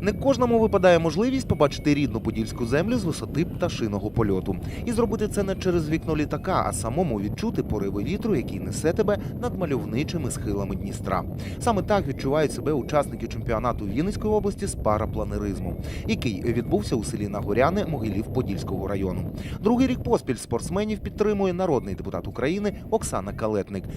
Не кожному випадає можливість побачити рідну подільську землю з висоти пташиного польоту. І зробити це не через вікно літака, а самому відчути пориви вітру, який несе тебе над мальовничими схилами Дністра. Саме так відчувають себе учасники чемпіонату Вінницької області з парапланеризму, який відбувся у селі Нагоряни Могилів Подільського району. Другий рік поспіль спортсменів підтримує народний депутат України Оксана Калетник.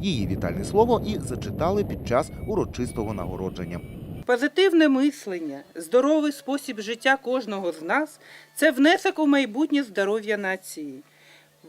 Її вітальне слово і зачитали під час урочистого нагородження. Позитивне мислення, здоровий спосіб життя кожного з нас це внесок у майбутнє здоров'я нації,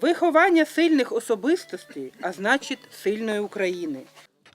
виховання сильних особистостей, а значить сильної України.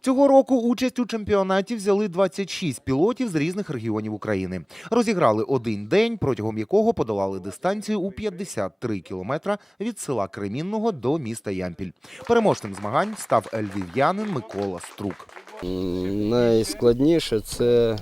Цього року участь у чемпіонаті взяли 26 пілотів з різних регіонів України. Розіграли один день, протягом якого подолали дистанцію у 53 кілометра від села Кремінного до міста Ямпіль. Переможцем змагань став львів'янин Микола Струк. Найскладніше це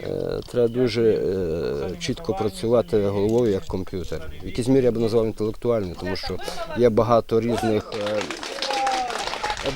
е, треба дуже е, чітко працювати головою як комп'ютер. В якійсь мірі я б назвав інтелектуальним, тому що є багато різних е,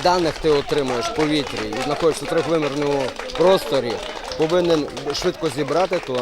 даних ти отримуєш в повітрі і знаходишся в трьохвимірному просторі. Повинен швидко зібрати ту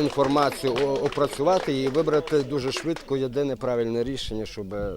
інформацію, опрацювати і вибрати дуже швидко єдине правильне рішення, щоб е,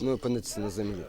ми опинитися на землі.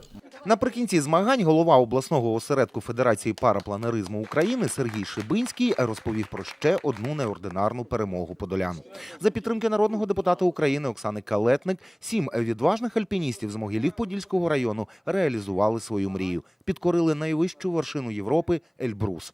Наприкінці змагань голова обласного осередку Федерації парапланеризму України Сергій Шибинський розповів про ще одну неординарну перемогу подолян. За підтримки народного депутата України Оксани Калетник, сім відважних альпіністів з Могилів Подільського району реалізували свою мрію, підкорили найвищу вершину Європи Ельбрус.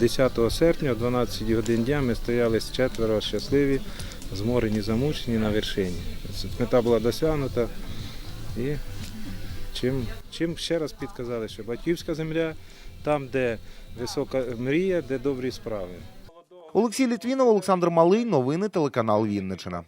10 серпня о 12 годин дня ми стояли з четверо щасливі, зморені, замучені на вершині. Мета була досягнута і чим, чим ще раз підказали, що батьківська земля там, де висока мрія, де добрі справи. Олексій Літвінов, Олександр Малий. Новини телеканал Вінничина.